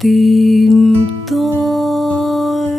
tìm tôi,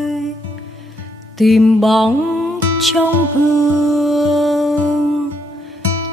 tìm bóng trong gương.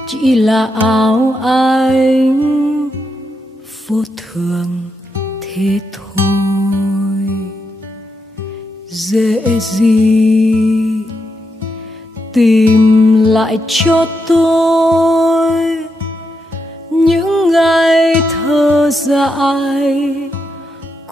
Chỉ là áo anh vô thường thế thôi. Dễ gì tìm lại cho tôi những ngày thơ dại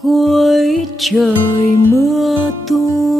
cuối trời mưa tuôn.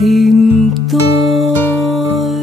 Tìm tôi,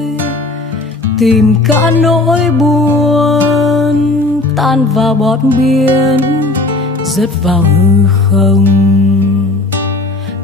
tìm cả nỗi buồn tan vào bọt biển, rớt vào hư không.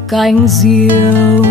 Cánh diều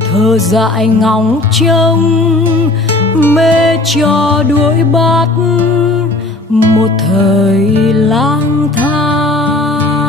thơ dại ngóng trông, mê cho đuổi bắt một thời lang thang.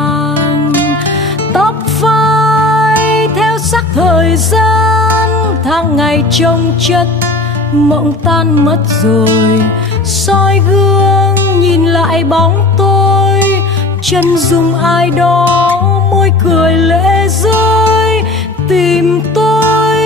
Tóc phai theo sắc thời gian, tháng ngày trông chất, mộng tan mất rồi. Soi gương nhìn lại bóng tôi, chân dung ai đó, môi cười lệ rơi. Tìm tôi,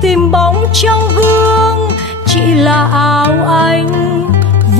tìm bóng trong gương, chỉ là áo anh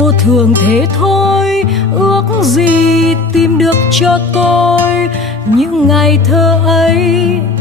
vô thường thế thôi, ước gì tìm được cho tôi những ngày thơ ấy,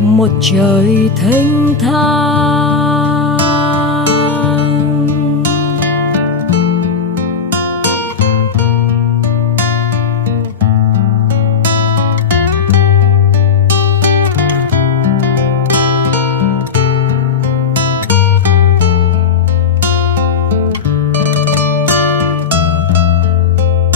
một trời thanh thang.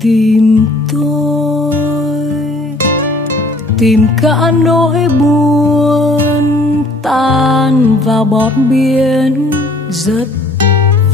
Tìm tôi, tìm cả nỗi buồn tan vào bọt biển, rớt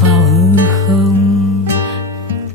vào hư không.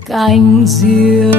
Cánh diều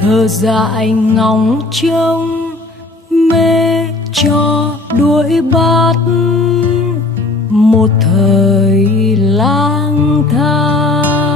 thơ dại ngóng trông, mê cho đuổi bắt. Một thời lang thang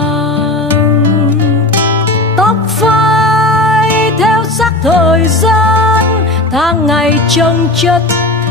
thời gian, tháng ngày trông chất,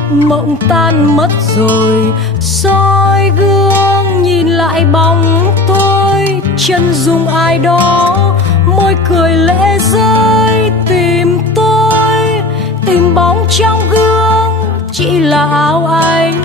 mộng tan mất rồi. Soi gương nhìn lại bóng tôi, chân dung ai đó, môi cười lệ rơi. Tìm tôi, tìm bóng trong gương, chỉ là áo anh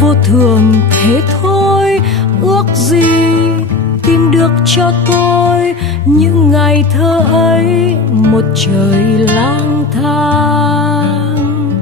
vô thường thế thôi, ước gì tìm được cho tôi những ngày thơ ấy, một trời lang thang.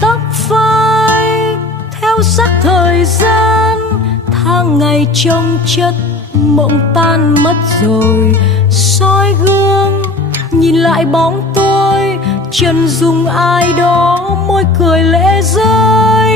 Tóc phai theo sắc thời gian, tháng ngày trông chất mộng tan mất rồi. Soi gương, nhìn lại bóng tôi, chân dung ai đó môi cười lệ rơi.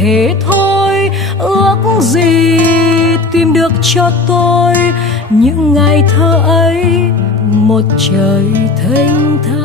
Thế thôi, ước gì tìm được cho tôi những ngày thơ ấy, một trời thanh thang.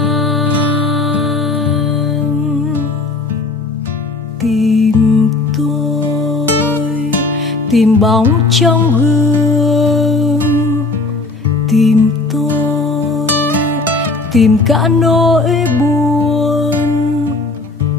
Tìm tôi, tìm bóng trong gương. Tìm tôi, tìm cả nỗi buồn.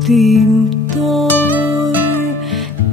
Tìm tôi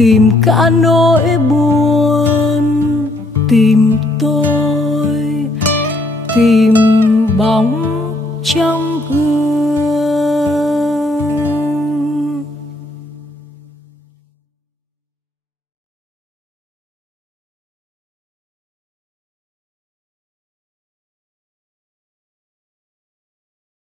tìm cả nỗi buồn. Tìm tôi tìm bóng trong gương.